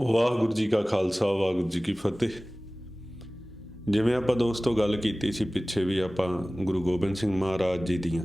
ਵਾਹਿਗੁਰੂ ਜੀ ਕਾ ਖਾਲਸਾ, ਵਾਹਿਗੁਰੂ ਜੀ ਕੀ ਫਤਿਹ। ਜਿਵੇਂ ਆਪਾਂ ਦੋਸਤੋ ਗੱਲ ਕੀਤੀ ਸੀ, ਪਿੱਛੇ ਵੀ ਆਪਾਂ ਗੁਰੂ ਗੋਬਿੰਦ ਸਿੰਘ ਮਹਾਰਾਜ ਜੀ ਦੀਆਂ,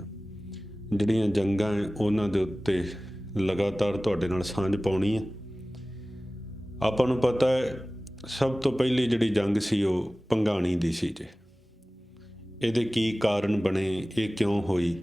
ਜਿਹੜੀਆਂ ਜੰਗਾਂ ਹੈ, ਉਹਨਾਂ ਦੇ ਉੱਤੇ ਲਗਾਤਾਰ ਤੁਹਾਡੇ ਨਾਲ ਸਾਂਝ ਪਾਉਣੀ ਹੈ। ਆਪਾਂ ਨੂੰ ਪਤਾ ਹੈ, ਸਭ ਤੋਂ ਪਹਿਲੀ ਜਿਹੜੀ ਜੰਗ ਸੀ, ਉਹ ਪੰਗਾਣੀ ਦੀ ਸੀ ਜੇ। ਇਹਦੇ ਕੀ ਕਾਰਨ ਬਣੇ, ਇਹ ਕਿਉਂ ਹੋਈ,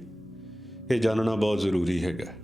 ਇਹ ਜਾਣਨਾ ਬਹੁਤ ਜ਼ਰੂਰੀ ਹੈਗਾ।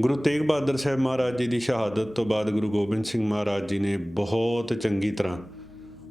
ਗੁਰੂ ਤੇਗ ਬਹਾਦਰ ਸਾਹਿਬ ਮਹਾਰਾਜ ਜੀ ਦੀ ਸ਼ਹਾਦਤ ਤੋਂ ਬਾਅਦ ਗੁਰੂ ਗੋਬਿੰਦ ਸਿੰਘ ਮਹਾਰਾਜ ਜੀ ਨੇ ਬਹੁਤ ਚੰਗੀ ਤਰ੍ਹਾਂ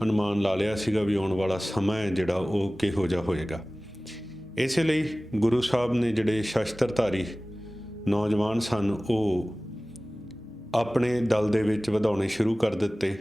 ਅਨੁਮਾਨ ਲਾ ਲਿਆ ਸੀਗਾ ਵੀ ਆਉਣ ਵਾਲਾ ਸਮਾਂ ਹੈ ਜਿਹੜਾ ਉਹ ਕਿਹੋ ਜਿਹਾ ਹੋਏਗਾ। ਇਸੇ ਲਈ ਗੁਰੂ ਸਾਹਿਬ ਨੇ ਜਿਹੜੇ ਸ਼ਸਤਰਧਾਰੀ ਨੌਜਵਾਨ ਸਨ, ਉਹ ਆਪਣੇ ਦਲ ਦੇ ਵਿੱਚ ਵਧਾਉਣੇ ਸ਼ੁਰੂ ਕਰ ਦਿੱਤੇ।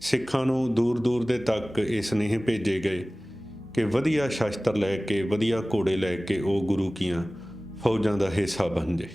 ਸਿੱਖਾਂ ਨੂੰ ਦੂਰ ਦੂਰ ਦੇ ਤੱਕ ਇਹ ਸੁਨੇਹੇ ਭੇਜੇ ਗਏ ਕਿ ਵਧੀਆ ਸ਼ਸਤਰ ਲੈ ਕੇ, ਵਧੀਆ ਘੋੜੇ ਲੈ ਕੇ ਉਹ ਗੁਰੂ ਕੀਆਂ ਫੌਜਾਂ ਦਾ ਹਿੱਸਾ ਬਣ ਜੇ।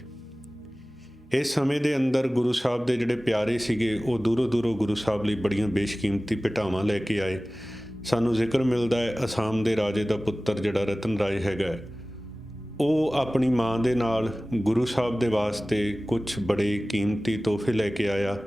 ਇਸ ਸਮੇਂ ਦੇ ਅੰਦਰ ਗੁਰੂ ਸਾਹਿਬ ਦੇ ਜਿਹੜੇ ਪਿਆਰੇ ਸੀਗੇ, ਉਹ ਦੂਰੋਂ ਦੂਰੋਂ ਗੁਰੂ ਸਾਹਿਬ ਲਈ ਬੜੀਆਂ ਬੇਸ਼ਕੀਮਤੀ ਭੇਟਾਵਾਂ ਲੈ ਕੇ ਆਏ। ਸਾਨੂੰ ਜ਼ਿਕਰ ਮਿਲਦਾ ਹੈ, ਅਸਾਮ ਦੇ ਰਾਜੇ ਦਾ ਪੁੱਤਰ ਜਿਹੜਾ ਰਤਨ ਰਾਏ ਹੈਗਾ ਉਹ ਆਪਣੀ ਮਾਂ ਦੇ ਨਾਲ ਗੁਰੂ ਸਾਹਿਬ ਦੇ ਵਾਸਤੇ ਕੁਝ ਬੜੇ ਕੀਮਤੀ ਤੋਹਫੇ ਲੈ ਕੇ ਆਇਆ,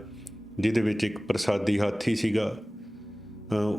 ਜਿਹਦੇ ਵਿੱਚ ਇੱਕ ਪ੍ਰਸਾਦੀ ਹਾਥੀ ਸੀਗਾ।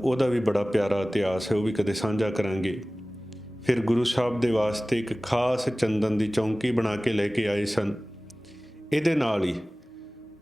ਉਹਦਾ ਵੀ ਬੜਾ ਪਿਆਰਾ ਇਤਿਹਾਸ ਹੈ, ਉਹ ਵੀ ਕਦੇ ਸਾਂਝਾ ਕਰਾਂਗੇ। ਫਿਰ ਗੁਰੂ ਸਾਹਿਬ ਦੇ ਵਾਸਤੇ ਇੱਕ ਖਾਸ ਚੰਦਨ ਦੀ ਚੌਂਕੀ ਬਣਾ ਕੇ ਲੈ ਕੇ ਆਏ ਸਨ। ਇਹਦੇ ਨਾਲ ਹੀ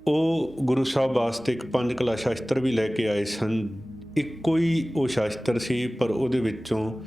ਉਹ ਗੁਰੂ ਸਾਹਿਬ ਵਾਸਤੇ ਇੱਕ ਪੰਜ ਕਲਾ ਸ਼ਾਸਤਰ ਵੀ ਲੈ ਕੇ ਆਏ ਸਨ। ਇੱਕੋ ਹੀ ਉਹ ਸ਼ਾਸਤਰ ਸੀ, ਪਰ ਉਹਦੇ ਵਿੱਚੋਂ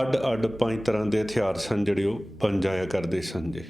ਅੱਡ-ਅੱਡ ਪੰਜ ਤਰ੍ਹਾਂ ਦੇ ਹਥਿਆਰ ਸਨ ਜਿਹੜੇ ਉਹ ਪੰਜਾਇਆ ਕਰਦੇ ਸਨ ਜੀ।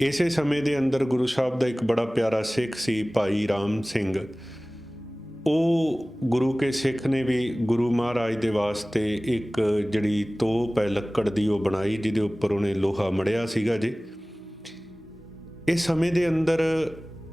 ਇਸੇ ਸਮੇਂ ਦੇ ਅੰਦਰ ਗੁਰੂ ਸਾਹਿਬ ਦਾ ਇੱਕ ਬੜਾ ਪਿਆਰਾ ਸਿੱਖ ਸੀ, ਭਾਈ ਰਾਮ ਸਿੰਘ। ਉਹ ਗੁਰੂ ਕੇ ਸਿੱਖ ਨੇ ਵੀ ਗੁਰੂ ਮਹਾਰਾਜ ਦੇ ਵਾਸਤੇ ਇੱਕ ਜਿਹੜੀ ਤੋਪ ਹੈ, ਲੱਕੜ ਦੀ ਉਹ ਬਣਾਈ, ਜਿਹਦੇ ਉੱਪਰ ਉਹਨੇ ਲੋਹਾ ਮੜਿਆ ਸੀਗਾ ਜੀ। ਇਸ ਸਮੇਂ ਦੇ ਅੰਦਰ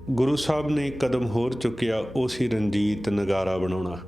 ਗੁਰੂ ਸਾਹਿਬ ਨੇ ਕਦਮ ਹੋਰ ਚੁੱਕਿਆ, ਉਹ ਸੀ ਰਣਜੀਤ ਨਗਾਰਾ ਬਣਾਉਣਾ।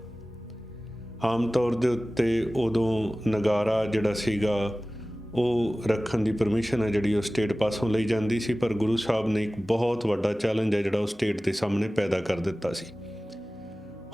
ਆਮ ਤੌਰ ਦੇ ਉੱਤੇ ਉਦੋਂ ਨਗਾਰਾ ਜਿਹੜਾ ਸੀਗਾ, ਉਹ ਰੱਖਣ ਦੀ ਪਰਮਿਸ਼ਨ ਹੈ ਜਿਹੜੀ ਉਹ ਸਟੇਟ ਪਾਸੋਂ ਲਈ ਜਾਂਦੀ ਸੀ, ਪਰ ਗੁਰੂ ਸਾਹਿਬ ਨੇ ਇੱਕ ਬਹੁਤ ਵੱਡਾ ਚੈਲੰਜ ਹੈ ਜਿਹੜਾ ਉਹ ਸਟੇਟ ਦੇ ਸਾਹਮਣੇ ਪੈਦਾ ਕਰ ਦਿੱਤਾ ਸੀ।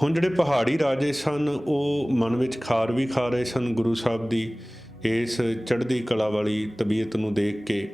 ਹੁਣ ਜਿਹੜੇ ਪਹਾੜੀ ਰਾਜੇ ਸਨ, ਉਹ ਮਨ ਵਿੱਚ ਖਾਰ ਵੀ ਖਾ ਰਹੇ ਸਨ ਗੁਰੂ ਸਾਹਿਬ ਦੀ, ਇਸ ਚੜ੍ਹਦੀ ਕਲਾ ਵਾਲੀ ਤਬੀਅਤ ਨੂੰ ਦੇਖ ਕੇ।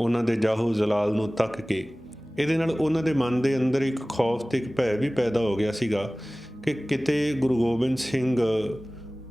ਉਹਨਾਂ ਦੇ ਜਾਹੋ ਜਲਾਲ ਨੂੰ ਤੱਕ ਕੇ। ਇਹਦੇ ਨਾਲ ਉਹਨਾਂ ਦੇ ਮਨ ਦੇ ਅੰਦਰ ਇੱਕ ਖੌਫ ਤੇ ਇੱਕ ਭੈ ਵੀ ਪੈਦਾ ਹੋ ਗਿਆ ਸੀਗਾ ਕਿ ਕਿਤੇ ਗੁਰੂ ਗੋਬਿੰਦ ਸਿੰਘ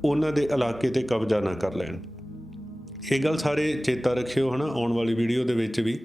ਉਹਨਾਂ ਦੇ ਇਲਾਕੇ ਤੇ ਕਬਜ਼ਾ ਨਾ ਕਰ ਲੈਣ। ਇਹ ਗੱਲ ਸਾਰੇ ਚੇਤਾ ਰੱਖਿਓ ਹਨਾ ਆਉਣ ਵਾਲੀ ਵੀਡੀਓ ਦੇ ਵਿੱਚ ਵੀ,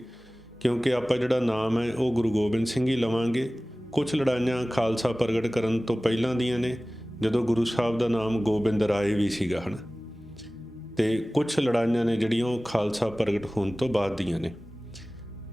ਕਿਉਂਕਿ ਆਪਾਂ ਜਿਹੜਾ ਨਾਮ ਹੈ ਉਹ ਗੁਰੂ ਗੋਬਿੰਦ ਸਿੰਘ ਹੀ ਲਵਾਂਗੇ। ਕੁਝ ਲੜਾਈਆਂ ਖਾਲਸਾ ਪ੍ਰਗਟ ਕਰਨ ਤੋਂ ਪਹਿਲਾਂ ਦੀਆਂ ਨੇ, ਜਦੋਂ ਗੁਰੂ ਸਾਹਿਬ ਦਾ ਨਾਮ ਗੋਬਿੰਦ ਰਾਏ ਵੀ ਸੀਗਾ ਹਨਾ। ਤੇ ਕੁਝ ਲੜਾਈਆਂ ਨੇ ਜਿਹੜੀਆਂ ਉਹ ਖਾਲਸਾ ਪ੍ਰਗਟ ਹੋਣ ਤੋਂ ਬਾਅਦ ਦੀਆਂ ਨੇ।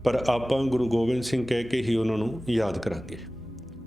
ਪਰ ਆਪਾਂ ਗੁਰੂ ਗੋਬਿੰਦ ਸਿੰਘ ਕਹਿ ਕੇ ਹੀ ਉਹਨਾਂ ਨੂੰ ਯਾਦ ਕਰਾਂਗੇ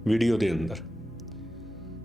ਵੀਡੀਓ ਦੇ ਅੰਦਰ।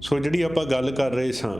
ਸੋ ਜਿਹੜੀ ਆਪਾਂ ਗੱਲ ਕਰ ਰਹੇ ਸਾਂ,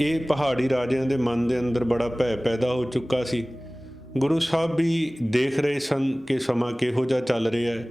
ਇਹ ਪਹਾੜੀ ਰਾਜਿਆਂ ਦੇ ਮਨ ਦੇ ਅੰਦਰ ਬੜਾ ਭੈ ਪੈਦਾ ਹੋ ਚੁੱਕਾ ਸੀ। ਗੁਰੂ ਸਾਹਿਬ ਵੀ ਦੇਖ ਰਹੇ ਸਨ ਕਿ ਸਮਾਂ ਕਿਹੋ ਜਿਹਾ ਚੱਲ ਰਿਹਾ ਹੈ।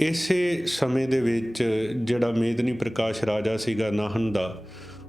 ਇਸੇ ਸਮੇਂ ਦੇ ਵਿੱਚ ਜਿਹੜਾ ਮੇਦਨੀ ਪ੍ਰਕਾਸ਼ ਰਾਜਾ ਸੀਗਾ ਨਾਹਨ ਦਾ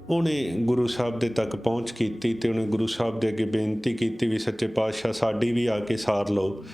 ਉਹਨੇ ਗੁਰੂ ਸਾਹਿਬ ਦੇ ਤੱਕ ਪਹੁੰਚ ਕੀਤੀ ਤੇ ਉਹਨੇ ਗੁਰੂ ਸਾਹਿਬ ਦੇ ਅੱਗੇ ਬੇਨਤੀ ਕੀਤੀ ਵੀ ਸੱਚੇ ਪਾਤਸ਼ਾਹ ਸਾਡੀ ਵੀ ਆ ਕੇ ਸਾਰ ਲਓ।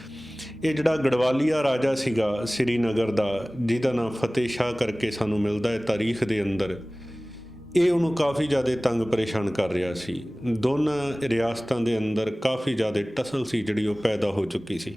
ਇਹ ਜਿਹੜਾ ਗੜਵਾਲੀਆ ਰਾਜਾ ਸੀਗਾ ਸ੍ਰੀਨਗਰ ਦਾ, ਜਿਹਦਾ ਨਾਮ ਫਤਿਹ ਸ਼ਾਹ ਕਰਕੇ ਸਾਨੂੰ ਮਿਲਦਾ ਹੈ ਤਾਰੀਖ ਦੇ ਅੰਦਰ, ਇਹ ਉਹਨੂੰ ਕਾਫੀ ਜ਼ਿਆਦਾ ਤੰਗ ਪਰੇਸ਼ਾਨ ਕਰ ਰਿਹਾ ਸੀ। ਦੋਨਾਂ ਰਿਆਸਤਾਂ ਦੇ ਅੰਦਰ ਕਾਫੀ ਜ਼ਿਆਦਾ ਟਸਲ ਸੀ ਜਿਹੜੀ ਉਹ ਪੈਦਾ ਹੋ ਚੁੱਕੀ ਸੀ।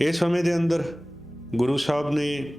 ਇਸ ਸਮੇਂ ਦੇ ਅੰਦਰ ਗੁਰੂ ਸਾਹਿਬ ਨੇ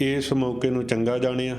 ਇਸ ਮੌਕੇ ਨੂੰ ਚੰਗਾ ਜਾਣਿਆ।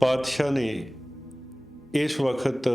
ਪਾਤਸ਼ਾਹ ਨੇ ਇਸ ਵਕਤ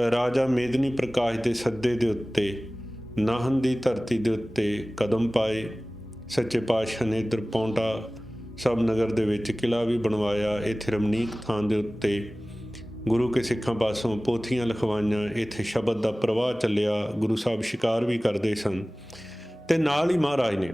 ਰਾਜਾ ਮੇਦਨੀ ਪ੍ਰਕਾਸ਼ ਦੇ ਸੱਦੇ ਦੇ ਉੱਤੇ, ਨਾਹਨ ਦੀ ਧਰਤੀ ਦੇ ਉੱਤੇ ਕਦਮ ਪਾਏ। ਸੱਚੇ ਪਾਤਸ਼ਾਹ ਨੇ ਇਧਰ ਪੌਂਟਾ ਸਭ ਨਗਰ ਦੇ ਵਿੱਚ ਕਿਲਾ ਵੀ ਬਣਵਾਇਆ। ਇੱਥੇ ਰਮਨੀਕ ਥਾਂ ਦੇ ਉੱਤੇ ਗੁਰੂ ਕੇ ਸਿੱਖਾਂ ਪਾਸੋਂ ਪੋਥੀਆਂ ਲਿਖਵਾਈਆਂ। ਇੱਥੇ ਸ਼ਬਦ ਦਾ ਪ੍ਰਵਾਹ ਚੱਲਿਆ। ਗੁਰੂ ਸਾਹਿਬ ਸ਼ਿਕਾਰ ਵੀ ਕਰਦੇ ਸਨ। ਤੇ ਨਾਲ ਹੀ ਮਹਾਰਾਜ ਨੇ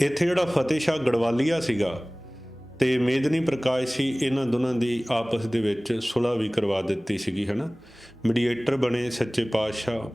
ਇੱਥੇ ਜਿਹੜਾ ਫਤਿਹ ਸ਼ਾਹ ਗੜਵਾਲੀਆ ਸੀਗਾ ਤੇ ਮੇਦਨੀ ਪ੍ਰਕਾਸ਼ ਹੀ ਇਹਨਾਂ ਦੋਨਾਂ ਦੀ ਆਪਸ ਦੇ ਵਿੱਚ ਸੁਲ੍ਹਾ ਵੀ ਕਰਵਾ ਦਿੱਤੀ ਸੀਗੀ, ਹਨਾ? ਮੀਡੀਏਟਰ ਬਣੇ ਸੱਚੇ ਪਾਤਸ਼ਾਹ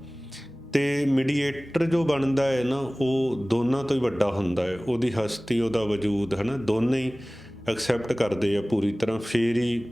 ਤੇ ਮੀਡੀਏਟਰ ਜੋ ਬਣਦਾ ਹੈ ਨਾ, ਉਹ ਦੋਨਾਂ ਤੋਂ ਹੀ ਵੱਡਾ ਹੁੰਦਾ ਹੈ। ਉਹਦੀ ਹਸਤੀ, ਉਹਦਾ ਵਜੂਦ, ਹਨਾ? ਦੋਨੇ ਹੀ ਐਕਸੈਪਟ ਕਰਦੇ ਆ ਪੂਰੀ ਤਰ੍ਹਾਂ। ਫੇਰ ਹੀ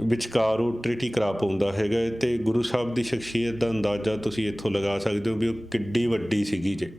ਵਿਚਕਾਰ ਉਹ ਟ੍ਰਿਟੀ ਕਰਾ ਪਾਉਂਦਾ ਹੈਗਾ ਹੈ ਤੇ ਗੁਰੂ ਸਾਹਿਬ ਦੀ ਸ਼ਖਸੀਅਤ ਦਾ ਅੰਦਾਜ਼ਾ ਤੁਸੀਂ ਇੱਥੋਂ ਲਗਾ ਸਕਦੇ ਹੋ ਵੀ ਉਹ ਕਿੱਡੀ ਵੱਡੀ ਸੀਗੀ ਜੇ।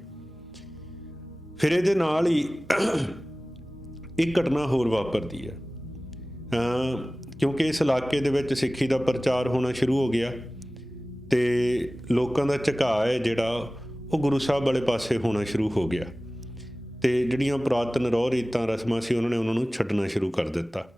ਫਿਰ ਇਹਦੇ ਨਾਲ ਹੀ ਇੱਕ ਘਟਨਾ ਹੋਰ ਵਾਪਰਦੀ ਹੈ। ਕਿਉਂਕਿ ਇਸ ਇਲਾਕੇ ਦੇ ਵਿੱਚ ਸਿੱਖੀ ਦਾ ਪ੍ਰਚਾਰ ਹੋਣਾ ਸ਼ੁਰੂ ਹੋ ਗਿਆ ਤੇ ਲੋਕਾਂ ਦਾ ਝੁਕਾਅ ਹੈ ਜਿਹੜਾ ਉਹ ਗੁਰੂ ਸਾਹਿਬ ਵਾਲੇ ਪਾਸੇ ਹੋਣਾ ਸ਼ੁਰੂ ਹੋ ਗਿਆ ਤੇ ਜਿਹੜੀਆਂ ਪੁਰਾਤਨ ਰੋਹ ਰੀਤਾਂ, ਰਸਮਾਂ ਸੀ, ਉਹਨਾਂ ਨੇ ਉਹਨਾਂ ਨੂੰ ਛੱਡਣਾ ਸ਼ੁਰੂ ਕਰ ਦਿੱਤਾ।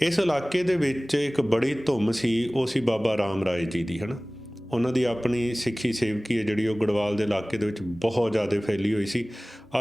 ਇਸ ਇਲਾਕੇ ਦੇ ਵਿੱਚ ਇੱਕ ਬੜੀ ਧੁੰਮ ਸੀ, ਉਹ ਸੀ ਬਾਬਾ ਰਾਮ ਰਾਏ ਜੀ ਦੀ, ਹਨਾ? ਉਹਨਾਂ ਦੀ ਆਪਣੀ ਸਿੱਖੀ ਸੇਵਕੀ ਹੈ ਜਿਹੜੀ ਉਹ ਗੜਵਾਲ ਦੇ ਇਲਾਕੇ ਦੇ ਵਿੱਚ ਬਹੁਤ ਜ਼ਿਆਦਾ ਫੈਲੀ ਹੋਈ ਸੀ।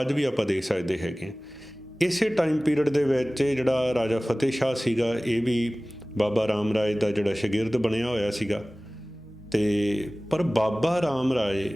ਅੱਜ ਵੀ ਆਪਾਂ ਦੇਖ ਸਕਦੇ ਹੈਗੇ ਹਾਂ। ਇਸੇ ਟਾਈਮ ਪੀਰੀਅਡ ਦੇ ਵਿੱਚ ਜਿਹੜਾ ਰਾਜਾ ਫਤਿਹ ਸ਼ਾਹ ਸੀਗਾ, ਇਹ ਵੀ ਬਾਬਾ ਰਾਮ ਰਾਏ ਦਾ ਜਿਹੜਾ ਸ਼ਾਗਿਰਦ ਬਣਿਆ ਹੋਇਆ ਸੀਗਾ। ਤੇ ਪਰ ਬਾਬਾ ਰਾਮ ਰਾਏ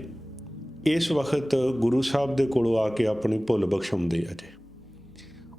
ਇਸ ਵਕਤ ਗੁਰੂ ਸਾਹਿਬ ਦੇ ਕੋਲੋਂ ਆ ਕੇ ਆਪਣੀ ਭੁੱਲ ਬਖਸ਼ਾਉਂਦੇ ਆ ਜੀ।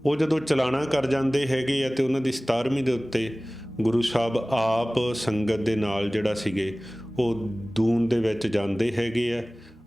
ਉਹ ਜਦੋਂ ਚਲਾਣਾ ਕਰ ਜਾਂਦੇ ਹੈਗੇ ਆ ਤੇ ਉਹਨਾਂ ਦੀ 17ਵੀਂ ਦੇ ਉੱਤੇ ਗੁਰੂ ਸਾਹਿਬ ਆਪ ਸੰਗਤ ਦੇ ਨਾਲ ਜਿਹੜਾ ਸੀਗੇ, ਉਹ ਦੂਨ ਦੇ ਵਿੱਚ ਜਾਂਦੇ ਹੈਗੇ ਆ।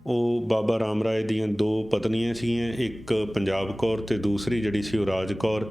ਉਹ ਬਾਬਾ ਰਾਮ ਰਾਏ ਦੀਆਂ ਦੋ ਪਤਨੀਆਂ ਸੀਗੀਆਂ, ਇੱਕ ਪੰਜਾਬ ਕੌਰ ਤੇ ਦੂਸਰੀ ਜਿਹੜੀ ਸੀ ਉਹ ਰਾਜ ਕੌਰ।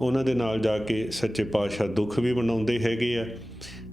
ਉਹਨਾਂ ਦੇ ਨਾਲ ਜਾ ਕੇ ਸੱਚੇ ਪਾਤਸ਼ਾਹ ਦੁੱਖ ਵੀ ਬਣਾਉਂਦੇ ਹੈਗੇ ਆ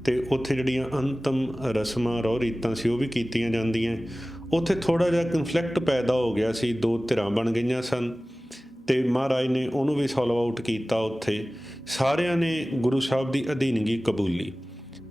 ਤੇ ਉੱਥੇ ਜਿਹੜੀਆਂ ਅੰਤਮ ਰਸਮਾਂ ਰੋਹ ਰੀਤਾਂ ਸੀ ਉਹ ਵੀ ਕੀਤੀਆਂ ਜਾਂਦੀਆਂ। ਉੱਥੇ ਥੋੜਾ ਜਿਹਾ ਕਨਫਲਿਕਟ ਪੈਦਾ ਹੋ ਗਿਆ ਸੀ, ਦੋ ਧਿਰਾਂ ਬਣ ਗਈਆਂ ਸਨ ਤੇ ਮਹਾਰਾਜ ਨੇ ਉਹਨੂੰ ਵੀ ਸੋਲਵ ਆਊਟ ਕੀਤਾ ਉੱਥੇ। ਸਾਰਿਆਂ ਨੇ ਗੁਰੂ ਸਾਹਿਬ ਦੀ ਅਧੀਨਗੀ ਕਬੂਲੀ,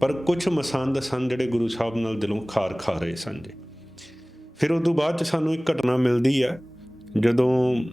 ਪਰ ਕੁਝ ਮਸੰਦ ਸਨ ਜਿਹੜੇ ਗੁਰੂ ਸਾਹਿਬ ਨਾਲ ਦਿਲੋਂ ਖਾਰ ਖਾ ਰਹੇ ਸਨ ਜੀ। ਫਿਰ ਉਸ ਤੋਂ ਬਾਅਦ ਚ ਸਾਨੂੰ ਇੱਕ ਘਟਨਾ ਮਿਲਦੀ ਹੈ ਜਦੋਂ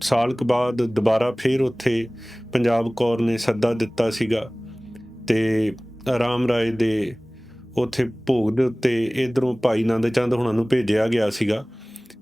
ਸਾਲ ਕੁ ਬਾਅਦ ਦੁਬਾਰਾ ਫੇਰ ਉੱਥੇ ਪੰਜਾਬ ਕੌਰ ਨੇ ਸੱਦਾ ਦਿੱਤਾ ਸੀਗਾ ਤੇ ਰਾਮ ਰਾਏ ਦੇ ਉੱਥੇ ਭੋਗ ਦੇ ਉੱਤੇ ਇਧਰੋਂ ਭਾਈ ਨੰਦ ਚੰਦ ਹੁਣਾਂ ਨੂੰ ਭੇਜਿਆ ਗਿਆ ਸੀਗਾ,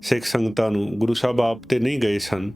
ਸਿੱਖ ਸੰਗਤਾਂ ਨੂੰ। ਗੁਰੂ ਸਾਹਿਬ ਆਪ ਤੇ ਨਹੀਂ ਗਏ ਸਨ।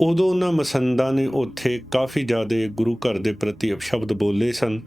ਉਦੋਂ ਉਹਨਾਂ ਮਸੰਦਾਂ ਨੇ ਉੱਥੇ ਕਾਫੀ ਜ਼ਿਆਦਾ ਗੁਰੂ ਘਰ ਦੇ ਪ੍ਰਤੀ ਅਪਸ਼ਬਦ ਬੋਲੇ ਸਨ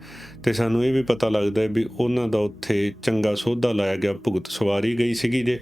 ਤੇ ਸਾਨੂੰ ਇਹ ਵੀ ਪਤਾ ਲੱਗਦਾ ਹੈ ਵੀ ਉਹਨਾਂ ਦਾ ਉੱਥੇ ਚੰਗਾ ਸੋਧਾ ਲਾਇਆ ਗਿਆ, ਭੁਗਤ ਸਵਾਰੀ ਗਈ ਸੀਗੀ ਜੇ।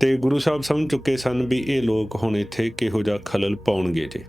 ਤੇ ਗੁਰੂ ਸਾਹਿਬ ਸਮਝ ਚੁੱਕੇ ਸਨ ਵੀ ਇਹ ਲੋਕ ਹੁਣ ਇੱਥੇ ਕਿਹੋ ਜਿਹਾ ਖਲਲ ਪਾਉਣਗੇ ਜੇ।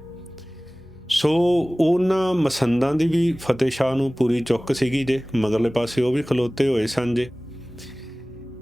ਸੋ ਉਹਨਾਂ ਮਸੰਦਾਂ ਦੀ ਵੀ ਫਤਿਹ ਸ਼ਾਹ ਨੂੰ ਪੂਰੀ ਚੁੱਕ ਸੀਗੀ ਜੇ, ਮਗਰਲੇ ਪਾਸੇ ਉਹ ਵੀ ਖਲੋਤੇ ਹੋਏ ਸਨ ਜੇ।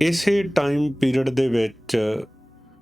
ਇਸੇ ਟਾਈਮ ਪੀਰੀਅਡ ਦੇ ਵਿੱਚ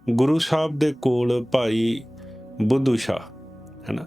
ਗੁਰੂ ਸਾਹਿਬ ਦੇ ਕੋਲ ਭਾਈ ਬੁੱਧੂ ਸ਼ਾਹ, ਹੈਨਾ?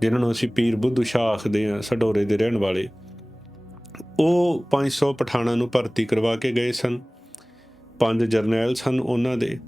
ਜਿਨ੍ਹਾਂ ਨੂੰ ਅਸੀਂ ਪੀਰ ਬੁੱਧੂ ਸ਼ਾਹ ਆਖਦੇ ਆ ਸਡੋਰੇ ਦੇ ਰਹਿਣ ਵਾਲੇ। ਉਹ 500 ਪਠਾਣਾ ਨੂੰ ਭਰਤੀ ਕਰਵਾ ਕੇ ਗਏ ਸਨ। ਪੰਜ ਜਰਨੈਲ ਸਨ ਉਹਨਾਂ ਦੇ।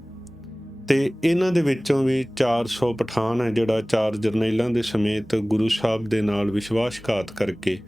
ਤੇ ਇਹਨਾਂ ਦੇ ਵਿੱਚੋਂ ਵੀ 400 ਪਠਾਨ ਹੈ ਜਿਹੜਾ ਚਾਰ ਜਰਨੈਲਾਂ ਦੇ ਸਮੇਤ ਗੁਰੂ ਸਾਹਿਬ ਦੇ ਨਾਲ ਵਿਸ਼ਵਾਸਘਾਤ ਕਰਕੇ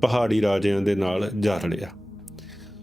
ਪਹਾੜੀ ਰਾਜਿਆਂ ਦੇ ਨਾਲ ਜਾ ਰਲਿਆ।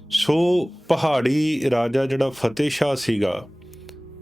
ਸੋ ਪਹਾੜੀ ਰਾਜਾ ਜਿਹੜਾ ਫਤਿਹ ਸ਼ਾਹ ਸੀਗਾ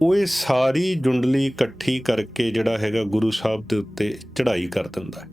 ਉਹ ਇਹ ਸਾਰੀ ਜੁੰਡਲੀ ਇਕੱਠੀ ਕਰਕੇ ਜਿਹੜਾ ਹੈਗਾ ਗੁਰੂ ਸਾਹਿਬ ਦੇ ਉੱਤੇ ਚੜ੍ਹਾਈ ਕਰ ਦਿੰਦਾ ਹੈ।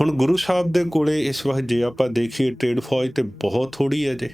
ਹੁਣ ਗੁਰੂ ਸਾਹਿਬ ਦੇ ਕੋਲੇ ਇਸ ਵਕਤ ਜੇ ਆਪਾਂ ਦੇਖੀਏ ਟ੍ਰੇਡ ਫੌਜ ਤੇ ਬਹੁਤ ਥੋੜੀ ਹੈ ਜੇ।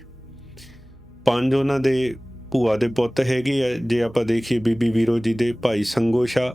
ਪੰਜ ਉਹਨਾਂ ਦੇ ਭੂਆ ਦੇ ਪੁੱਤ ਹੈਗੇ ਆ। ਜੇ ਆਪਾਂ ਦੇਖੀਏ ਬੀਬੀ ਵੀਰੋ ਜੀ ਦੇ ਭਾਈ ਸੰਗੋ ਸ਼ਾਹ,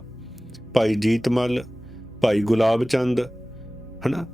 ਭਾਈ ਜੀਤਮਲ ਭਾਈ ਗੁਲਾਬ ਚੰਦ, ਹਨਾ?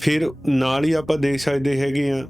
ਫਿਰ ਨਾਲ ਹੀ ਆਪਾਂ ਦੇਖ ਸਕਦੇ ਹੈਗੇ ਆ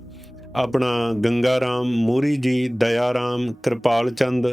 ਆਪਣਾ ਗੰਗਾ ਰਾਮ ਮੋਰੀ ਜੀ ਦਇਆ ਰਾਮ ਕਿਰਪਾਲ ਚੰਦ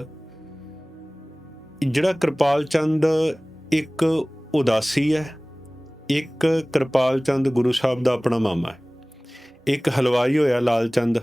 ਜਿਹੜਾ ਕਿਰਪਾਲ ਚੰਦ ਇੱਕ ਉਦਾਸੀ ਹੈ, ਇੱਕ ਕਿਰਪਾਲ ਚੰਦ ਗੁਰੂ ਸਾਹਿਬ ਦਾ ਆਪਣਾ ਮਾਮਾ ਹੈ, ਇੱਕ ਹਲਵਾਈ ਹੋਇਆ ਲਾਲ ਚੰਦ,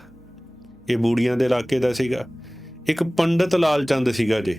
ਇਹ ਬੂੜੀਆਂ ਦੇ ਇਲਾਕੇ ਦਾ ਸੀਗਾ, ਇੱਕ ਪੰਡਤ ਲਾਲ ਚੰਦ ਸੀਗਾ ਜੀ,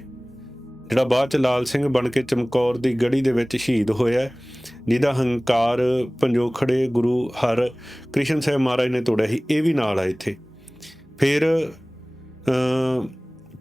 ਜਿਹੜਾ ਬਾਅਦ ਚ ਲਾਲ ਸਿੰਘ ਬਣ ਕੇ ਚਮਕੌਰ ਦੀ ਗੜੀ ਦੇ ਵਿੱਚ ਸ਼ਹੀਦ ਹੋਇਆ ਜਿਹਦਾ ਹੰਕਾਰ ਪੰਜੋਖੜੇ ਗੁਰੂ ਹਰ ਕ੍ਰਿਸ਼ਨ ਸਾਹਿਬ ਮਹਾਰਾਜ ਨੇ ਤੋੜਿਆ ਸੀ, ਇਹ ਵੀ ਨਾਲ ਆ ਇੱਥੇ। ਫਿਰ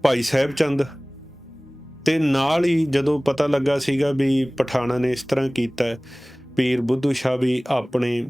ਭਾਈ ਸਾਹਿਬ ਚੰਦ ਤੇ ਨਾਲ ਹੀ ਜਦੋਂ ਪਤਾ ਲੱਗਾ ਸੀਗਾ ਵੀ ਪਠਾਣਾ ਨੇ ਇਸ ਤਰ੍ਹਾਂ ਕੀਤਾ ਪੀਰ ਬੁੱਧੂ ਸ਼ਾਹ ਵੀ ਆਪਣੇ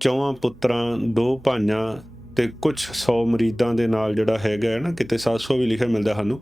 ਚੌਹਾਂ ਪੁੱਤਰਾਂ, ਦੋ ਭਾਈਆਂ ਤੇ ਕੁਝ 100 ਮਰੀਦਾਂ ਦੇ ਨਾਲ ਜਿਹੜਾ ਹੈਗਾ ਹੈ ਨਾ, ਕਿਤੇ 700 ਵੀ ਲਿਖਿਆ ਮਿਲਦਾ ਸਾਨੂੰ,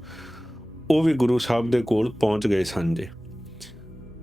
ਉਹ ਵੀ ਗੁਰੂ ਸਾਹਿਬ ਦੇ ਕੋਲ ਪਹੁੰਚ ਗਏ ਸਨ ਜੀ।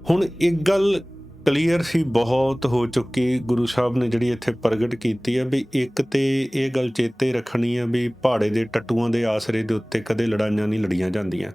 ਹੁਣ ਇੱਕ ਗੱਲ ਕਲੀਅਰ ਸੀ, ਬਹੁਤ ਹੋ ਚੁੱਕੀ, ਗੁਰੂ ਸਾਹਿਬ ਨੇ ਜਿਹੜੀ ਇੱਥੇ ਪ੍ਰਗਟ ਕੀਤੀ ਹੈ ਵੀ ਇੱਕ ਤੇ ਇਹ ਗੱਲ ਚੇਤੇ ਰੱਖਣੀ ਹੈ ਵੀ ਪਹਾੜੇ ਦੇ ਟੱਟੂਆਂ ਦੇ ਆਸਰੇ ਦੇ ਉੱਤੇ ਕਦੇ ਲੜਾਈਆਂ ਨਹੀਂ ਲੜੀਆਂ ਜਾਂਦੀਆਂ।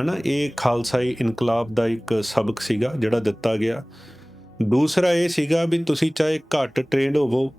ਹਨਾ, ਇਹ ਖਾਲਸਾਈ ਇਨਕਲਾਬ ਦਾ ਇੱਕ ਸਬਕ ਸੀਗਾ ਜਿਹੜਾ ਦਿੱਤਾ ਗਿਆ। ਦੂਸਰਾ ਇਹ ਸੀਗਾ ਵੀ ਤੁਸੀਂ ਚਾਹੇ ਘੱਟ ਟ੍ਰੇਨਡ ਹੋਵੋ,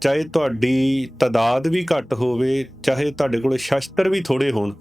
ਚਾਹੇ ਤੁਹਾਡੀ ਤਦਾਦ ਵੀ ਘੱਟ ਹੋਵੇ, ਚਾਹੇ ਤੁਹਾਡੇ ਕੋਲ ਸ਼ਸਤਰ ਵੀ ਥੋੜੇ ਹੋਣ,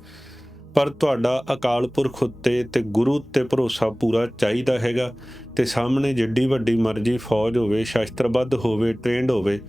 ਪਰ ਤੁਹਾਡਾ ਅਕਾਲ ਪੁਰਖ ਉੱਤੇ ਤੇ ਗੁਰੂ ਉੱਤੇ ਭਰੋਸਾ ਪੂਰਾ ਚਾਹੀਦਾ ਹੈਗਾ ਤੇ ਸਾਹਮਣੇ ਜਿੱਡੀ ਵੱਡੀ ਮਰਜ਼ੀ ਫੌਜ ਹੋਵੇ, ਸ਼ਸਤਰਬੱਧ ਹੋਵੇ ਟ੍ਰੇਨਡ ਹੋਵੇ,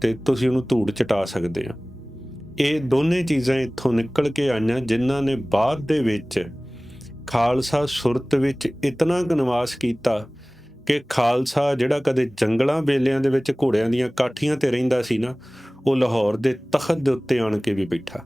ਤੇ ਤੁਸੀਂ ਉਹਨੂੰ ਧੂੜ ਚਟਾ ਸਕਦੇ ਆ। ਇਹ ਦੋਨੇ ਚੀਜ਼ਾਂ ਇੱਥੋਂ ਨਿਕਲ ਕੇ ਆਈਆਂ ਜਿਨ੍ਹਾਂ ਨੇ ਬਾਅਦ ਦੇ ਵਿੱਚ ਖਾਲਸਾ ਸੁਰਤ ਵਿੱਚ ਇਤਨਾ ਕੁ ਨਿਵਾਸ ਕੀਤਾ ਕਿ ਖਾਲਸਾ ਜਿਹੜਾ ਕਦੇ ਜੰਗਲਾਂ ਬੇਲਿਆਂ ਦੇ ਵਿੱਚ ਘੋੜਿਆਂ ਦੀਆਂ ਕਾਠੀਆਂ ਤੇ ਰਹਿੰਦਾ ਸੀ ਨਾ, ਉਹ ਲਾਹੌਰ ਦੇ ਤਖਤ ਦੇ ਉੱਤੇ ਆਣ ਕੇ ਵੀ ਬੈਠਾ।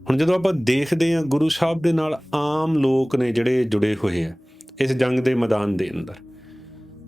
ਹੁਣ ਜਦੋਂ ਆਪਾਂ ਦੇਖਦੇ ਹਾਂ, ਗੁਰੂ ਸਾਹਿਬ ਦੇ ਨਾਲ ਆਮ ਲੋਕ ਨੇ ਜਿਹੜੇ ਜੁੜੇ ਹੋਏ ਆ, ਇਸ ਜੰਗ ਦੇ ਮੈਦਾਨ ਦੇ ਅੰਦਰ।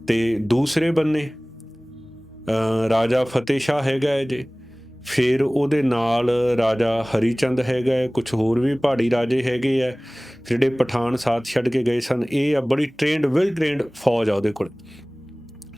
ਤੇ ਦੂਸਰੇ ਬੰਨੇ ਰਾਜਾ ਫਤਿਹ ਸ਼ਾਹ ਹੈਗਾ ਹੈ ਜੇ ਫਿਰ ਉਹਦੇ ਨਾਲ ਰਾਜਾ ਹਰੀਚੰਦ ਹੈਗਾ ਹੈ ਕੁਝ ਹੋਰ ਵੀ ਪਹਾੜੀ ਰਾਜੇ ਹੈਗੇ ਆ ਜਿਹੜੇ ਪਠਾਨ ਸਾਥ ਛੱਡ ਕੇ ਗਏ ਸਨ। ਇਹ ਆ ਬੜੀ ਟ੍ਰੇਨਡ ਵੈਲ ਟ੍ਰੇਨਡ ਫੌਜ ਆ ਉਹਦੇ ਕੋਲ।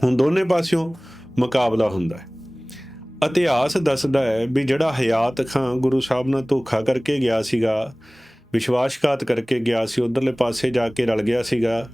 ਹੁਣ ਦੋਨੇ ਪਾਸਿਓਂ ਮੁਕਾਬਲਾ ਹੁੰਦਾ ਹੈ। ਇਤਿਹਾਸ ਦੱਸਦਾ ਹੈ ਵੀ ਜਿਹੜਾ ਹਯਾਤ ਖਾਂ ਗੁਰੂ ਸਾਹਿਬ ਨਾਲ ਧੋਖਾ ਕਰਕੇ ਗਿਆ ਸੀਗਾ, ਵਿਸ਼ਵਾਸਘਾਤ ਕਰਕੇ ਗਿਆ ਸੀ, ਉਧਰਲੇ ਪਾਸੇ ਜਾ ਕੇ ਰਲ ਗਿਆ ਸੀਗਾ,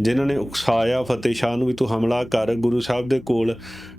ਜਿਨ੍ਹਾਂ ਨੇ ਉਕਸਾਇਆ ਫਤਿਹ ਸ਼ਾਹ ਨੂੰ ਵੀ ਤੂੰ ਹਮਲਾ ਕਰ, ਗੁਰੂ ਸਾਹਿਬ ਦੇ ਕੋਲ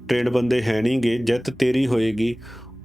ਟ੍ਰੇਡ ਬੰਦੇ ਹੈ ਨਹੀਂਗੇ ਜਿੱਤ ਤੇਰੀ ਹੋਏਗੀ।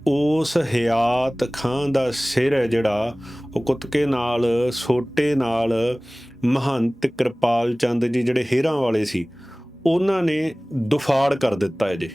ਉਸ ਹਿਆਤ ਖਾਂ ਦਾ ਸਿਰ ਹੈ ਜਿਹੜਾ ਉਹ ਕੁੱਤਕੇ ਨਾਲ, ਸੋਟੇ ਨਾਲ ਮਹੰਤ ਕਿਰਪਾਲ ਚੰਦ ਜੀ ਜਿਹੜੇ ਹੇਰਾਂ ਵਾਲੇ ਸੀ, ਉਹਨਾਂ ਨੇ ਦੁਫਾੜ ਕਰ ਦਿੱਤਾ ਹੈ ਜੀ।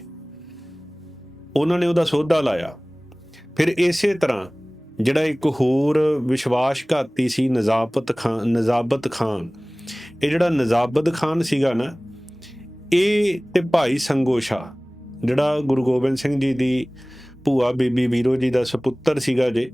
ਉਹਨਾਂ ਨੇ ਉਹਦਾ ਸੋਧਾ ਲਾਇਆ। ਫਿਰ ਇਸੇ ਤਰ੍ਹਾਂ ਜਿਹੜਾ ਇੱਕ ਹੋਰ ਵਿਸ਼ਵਾਸਘਾਤੀ ਸੀ ਨਜ਼ਾਬਤ ਖਾਨ ਨਜ਼ਾਬਤ ਖਾਨ, ਇਹ ਜਿਹੜਾ ਨਜ਼ਾਬਤ ਖਾਨ ਸੀਗਾ ਨਾ, ਇਹ ਤੇ ਭਾਈ ਸੰਗੋਸ਼ਾ, ਜਿਹੜਾ ਗੁਰੂ ਗੋਬਿੰਦ ਸਿੰਘ ਜੀ ਦੀ ਭੂਆ ਬੀਬੀ ਵੀਰੋ ਜੀ ਦਾ ਸੁਪੁੱਤਰ ਸੀਗਾ ਜੇ,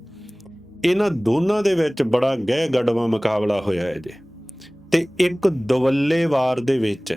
ਇਹਨਾਂ ਦੋਨਾਂ ਦੇ ਵਿੱਚ ਬੜਾ ਗਹਿ ਗੜਵਾ ਮੁਕਾਬਲਾ ਹੋਇਆ ਹੈ ਜੇ। ਤੇ ਇੱਕ ਦਵੱਲੇ ਵਾਰ ਦੇ ਵਿੱਚ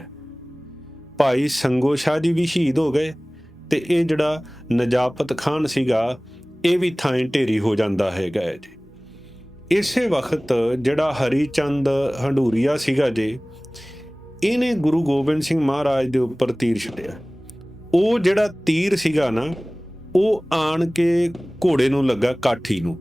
ਭਾਈ ਸੰਗੋ ਸ਼ਾਹ ਜੀ ਵੀ ਸ਼ਹੀਦ ਹੋ ਗਏ ਤੇ ਇਹ ਜਿਹੜਾ ਨਜਾਪਤ ਖਾਨ ਸੀਗਾ, ਇਹ ਵੀ ਥਾਂ ਢੇਰੀ ਹੋ ਜਾਂਦਾ ਹੈਗਾ ਹੈ ਜੀ। ਇਸੇ ਵਕਤ ਜਿਹੜਾ ਹਰੀ ਚੰਦ ਹੰਡੂਰੀਆ ਸੀਗਾ ਜੀ, ਇਹਨੇ ਗੁਰੂ ਗੋਬਿੰਦ ਸਿੰਘ ਮਹਾਰਾਜ ਦੇ ਉੱਪਰ ਤੀਰ ਛੱਡਿਆ। ਉਹ ਜਿਹੜਾ ਤੀਰ ਸੀਗਾ ਨਾ ਉਹ ਆਣ ਕੇ ਘੋੜੇ ਨੂੰ ਲੱਗਾ ਕਾਠੀ ਨੂੰ।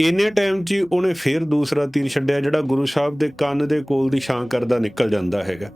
ਇੰਨੇ ਟਾਈਮ 'ਚ ਹੀ ਉਹਨੇ ਫੇਰ ਦੂਸਰਾ ਤੀਰ ਛੱਡਿਆ, ਜਿਹੜਾ ਗੁਰੂ ਸਾਹਿਬ ਦੇ ਕੰਨ ਦੇ ਕੋਲ ਦੀ ਛਾਂ ਕਰਦਾ ਨਿਕਲ ਜਾਂਦਾ ਹੈਗਾ।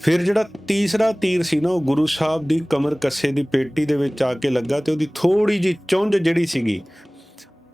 ਫਿਰ ਜਿਹੜਾ ਤੀਸਰਾ ਤੀਰ ਸੀ ਨਾ, ਉਹ ਗੁਰੂ ਸਾਹਿਬ ਦੀ ਕਮਰ ਕੱਸੇ ਦੀ ਪੇਟੀ ਦੇ ਵਿੱਚ ਆ ਕੇ ਲੱਗਾ ਤੇ ਉਹਦੀ ਥੋੜੀ ਜੀ ਚੁੰਝ ਜਿਹੜੀ ਸੀਗੀ,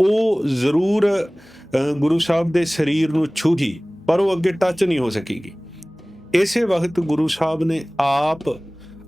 ਉਹ ਜ਼ਰੂਰ ਗੁਰੂ ਸਾਹਿਬ ਦੇ ਸਰੀਰ ਨੂੰ ਛੂਹੀ ਪਰ ਉਹ ਅੱਗੇ ਟੱਚ ਨਹੀਂ ਹੋ ਸਕੀਗੀ। ਇਸੇ ਵਕਤ ਗੁਰੂ ਸਾਹਿਬ ਨੇ ਆਪ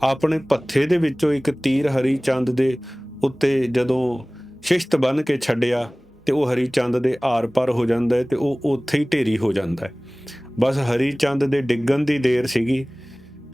ਆਪਣੇ ਪੱਥੇ ਦੇ ਵਿੱਚੋਂ ਇੱਕ ਤੀਰ ਹਰੀ ਚੰਦ ਦੇ ਉੱਤੇ ਜਦੋਂ ਸ਼ਿਸ਼ਤ ਬਨ ਕੇ ਛੱਡਿਆ ਤੇ ਉਹ ਹਰੀ ਚੰਦ ਦੇ ਆਰ ਪਰ ਹੋ ਜਾਂਦਾ ਹੈ ਤੇ ਉਹ ਉੱਥੇ ਹੀ ਢੇਰੀ ਹੋ ਜਾਂਦਾ ਹੈ। ਬਸ ਹਰੀ ਚੰਦ ਦੇ ਡਿੱਗਣ ਦੀ ਦੇਰ ਸੀਗੀ,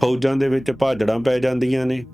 ਫੌਜਾਂ ਦੇ ਵਿੱਚ ਭਾਜੜਾਂ ਪੈ ਜਾਂਦੀਆਂ ਨੇ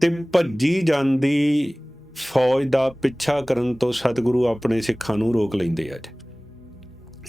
ਤੇ ਭੱਜੀ ਜਾਂਦੀ ਫੌਜ ਦਾ ਪਿੱਛਾ ਕਰਨ ਤੋਂ ਸਤਿਗੁਰੂ ਆਪਣੇ ਸਿੱਖਾਂ ਨੂੰ ਰੋਕ ਲੈਂਦੇ ਅੱਜ।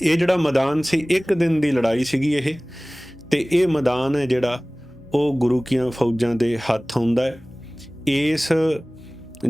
ਇਹ ਜਿਹੜਾ ਮੈਦਾਨ ਸੀ, ਇੱਕ ਦਿਨ ਦੀ ਲੜਾਈ ਸੀਗੀ ਇਹ ਤੇ ਇਹ ਮੈਦਾਨ ਹੈ ਜਿਹੜਾ ਉਹ ਗੁਰੂ ਕੀਆਂ ਫੌਜਾਂ ਦੇ ਹੱਥ ਆਉਂਦਾ ਹੈ। ਇਸ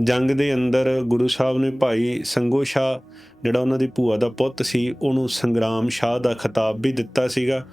ਜੰਗ ਦੇ ਅੰਦਰ ਗੁਰੂ ਸਾਹਿਬ ਨੇ ਭਾਈ ਸੰਗੋ ਸ਼ਾਹ, ਜਿਹੜਾ ਉਹਨਾਂ ਦੀ ਭੂਆ ਦਾ ਪੁੱਤ ਸੀ, ਉਹਨੂੰ ਸੰਗਰਾਮ ਸ਼ਾਹ ਦਾ ਖਿਤਾਬ ਵੀ ਦਿੱਤਾ ਸੀਗਾ।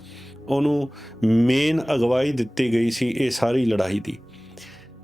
ਉਹਨੂੰ ਮੇਨ ਅਗਵਾਈ ਦਿੱਤੀ ਗਈ ਸੀ ਇਹ ਸਾਰੀ ਲੜਾਈ ਦੀ।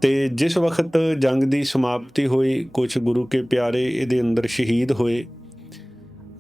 ਤੇ ਜਿਸ ਵਕਤ ਜੰਗ ਦੀ ਸਮਾਪਤੀ ਹੋਈ ਕੁਝ ਗੁਰੂ ਕੇ ਪਿਆਰੇ ਇਹਦੇ ਅੰਦਰ ਸ਼ਹੀਦ ਹੋਏ।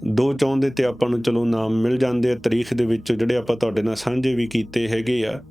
ਦੋ ਚਾਹੁੰਦੇ ਤੇ ਆਪਾਂ ਨੂੰ ਚਲੋ ਨਾਮ ਮਿਲ ਜਾਂਦੇ ਆ। ਤਾਰੀਖ ਦੇ ਵਿੱਚ ਜਿਹੜੇ ਆਪਾਂ ਤੁਹਾਡੇ ਨਾਲ ਸਾਂਝੇ ਵੀ ਕੀਤੇ ਹੈਗੇ ਆ।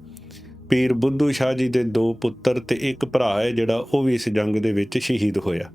ਪੀਰ ਬੁੱਧੂ ਸ਼ਾਹ ਜੀ ਦੇ ਦੋ ਪੁੱਤਰ ਤੇ ਇੱਕ ਭਰਾ ਹੈ ਜਿਹੜਾ ਉਹ ਵੀ ਇਸ ਜੰਗ ਦੇ ਵਿੱਚ ਸ਼ਹੀਦ ਹੋਇਆ।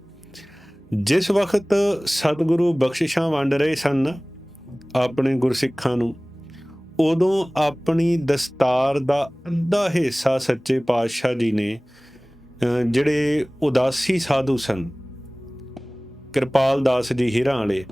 ਜਿਸ ਵਕਤ ਸਤਿਗੁਰੂ ਬਖਸ਼ਿਸ਼ਾਂ ਵੰਡ ਰਹੇ ਸਨ ਆਪਣੇ ਗੁਰਸਿੱਖਾਂ ਨੂੰ, ਉਦੋਂ ਆਪਣੀ ਦਸਤਾਰ ਦਾ ਅੱਧਾ ਹਿੱਸਾ ਸੱਚੇ ਪਾਤਸ਼ਾਹ ਜੀ ਨੇ ਜਿਹੜੇ ਉਦਾਸੀ ਸਾਧੂ ਸਨ, ਕਿਰਪਾਲ ਦਾਸ ਜੀ ਹੀਰਾਂ ਵਾਲੇ,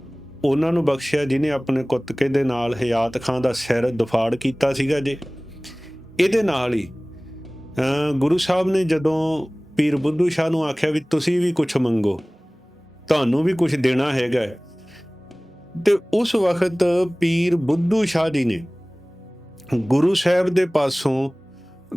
ਉਹਨਾਂ ਨੂੰ ਬਖਸ਼ਿਆ, ਜਿਨੇ ਆਪਣੇ ਕੁੱਤਕੇ ਦੇ ਨਾਲ ਹਯਾਤ ਖਾਂ ਦਾ ਸਿਰ ਦਫਾੜ ਕੀਤਾ ਸੀਗਾ ਜੇ। ਇਹਦੇ ਨਾਲ ਹੀ ਗੁਰੂ ਸਾਹਿਬ ਨੇ ਜਦੋਂ ਪੀਰ ਬੁੱਧੂ ਸ਼ਾਹ ਨੂੰ ਆਖਿਆ ਵੀ ਤੁਸੀਂ ਵੀ ਕੁਝ ਮੰਗੋ, ਤੁਹਾਨੂੰ ਵੀ ਕੁਝ ਦੇਣਾ ਹੈਗਾ ਹੈ। ਤੇ ਉਸ ਵਕਤ ਪੀਰ ਬੁੱਧੂ ਸ਼ਾਹ ਜੀ ਨੇ ਗੁਰੂ ਸਾਹਿਬ ਦੇ ਪਾਸੋਂ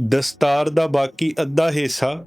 ਦਸਤਾਰ ਦਾ ਬਾਕੀ ਅੱਧਾ ਹਿੱਸਾ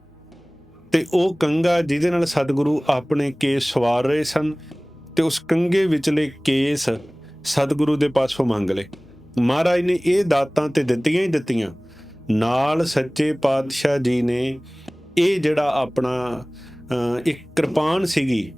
ਤੇ ਉਹ ਕੰਗਾ ਜਿਹਦੇ ਨਾਲ ਸਤਿਗੁਰੂ ਆਪਣੇ ਕੇਸ ਸਵਾਰ ਰਹੇ ਸਨ ਤੇ ਉਸ ਕੰਗੇ ਵਿਚਲੇ ਕੇਸ ਸਤਿਗੁਰੂ ਦੇ ਪਾਸੋਂ ਮੰਗ ਲਏ ਮਹਾਰਾਜ ਨੇ ਇਹ ਦਾਤਾਂ ਤੇ ਦਿੱਤੀਆਂ ਹੀ ਦਿੱਤੀਆਂ ਨਾਲ ਸੱਚੇ ਪਾਤਸ਼ਾਹ ਜੀ ਨੇ ਇਹ ਜਿਹੜਾ ਆਪਣਾ ਇੱਕ ਕਿਰਪਾਨ ਸੀਗੀ,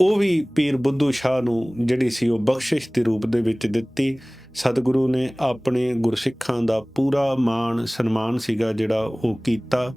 ਉਹ ਵੀ ਪੀਰ ਬੁੱਧੂ ਸ਼ਾਹ ਨੂੰ ਜਿਹੜੀ ਸੀ ਉਹ ਬਖਸ਼ਿਸ਼ ਦੇ ਰੂਪ ਦੇ ਵਿੱਚ ਦਿੱਤੀ। ਸਤਿਗੁਰੂ ਨੇ ਆਪਣੇ ਗੁਰਸਿੱਖਾਂ ਦਾ ਪੂਰਾ ਮਾਣ, ਸਨਮਾਨ ਸੀਗਾ ਜਿਹੜਾ ਉਹ ਕੀਤਾ।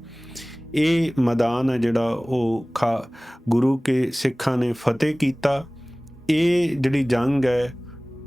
ਇਹ ਮੈਦਾਨ ਹੈ ਜਿਹੜਾ ਉਹ ਖਾ, ਗੁਰੂ ਕੇ ਸਿੱਖਾਂ ਨੇ ਫਤਿਹ ਕੀਤਾ। ਇਹ ਜਿਹੜੀ ਜੰਗ ਹੈ,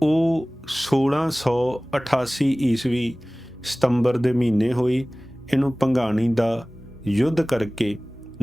ਉਹ 1688 ਈਸਵੀ ਸਤੰਬਰ ਦੇ ਮਹੀਨੇ ਹੋਈ ਇਹਨੂੰ ਭੰਗਾਣੀ ਦਾ ਯੁੱਧ ਕਰਕੇ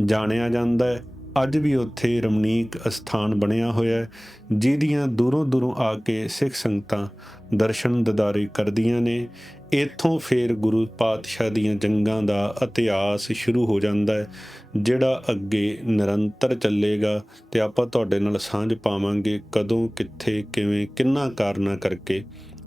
ਜਾਣਿਆ ਜਾਂਦਾ ਹੈ। ਅੱਜ ਵੀ ਉੱਥੇ ਰਮਣੀਕ ਅਸਥਾਨ ਬਣਿਆ ਹੋਇਆ ਹੈ, ਜਿਹਦੀਆਂ ਦੂਰੋਂ ਦੂਰੋਂ ਆ ਕੇ ਸਿੱਖ ਸੰਗਤਾਂ ਦਰਸ਼ਨ ਦਿਦਾਰੇ ਕਰਦੀਆਂ ਨੇ। ਇੱਥੋਂ ਫੇਰ ਗੁਰੂ ਪਾਤਸ਼ਾਹ ਦੀਆਂ ਜੰਗਾਂ ਦਾ ਇਤਿਹਾਸ ਸ਼ੁਰੂ ਹੋ ਜਾਂਦਾ ਹੈ, ਜਿਹੜਾ ਅੱਗੇ ਨਿਰੰਤਰ ਚੱਲੇਗਾ ਤੇ ਆਪਾਂ ਤੁਹਾਡੇ ਨਾਲ ਸਾਂਝ ਪਾਵਾਂਗੇ ਕਦੋਂ, ਕਿੱਥੇ, ਕਿਵੇਂ, ਕਿੰਨਾ ਕਾਰਨਾ ਕਰਕੇ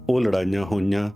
ਉਹ ਲੜਾਈਆਂ ਹੋਈਆਂ।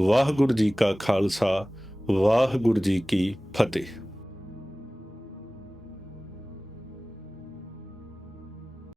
ਵਾਹਿਗੁਰੂ ਜੀ ਕਾ ਖਾਲਸਾ ਵਾਹਿਗੁਰੂ ਜੀ ਕੀ ਫਤਿਹ।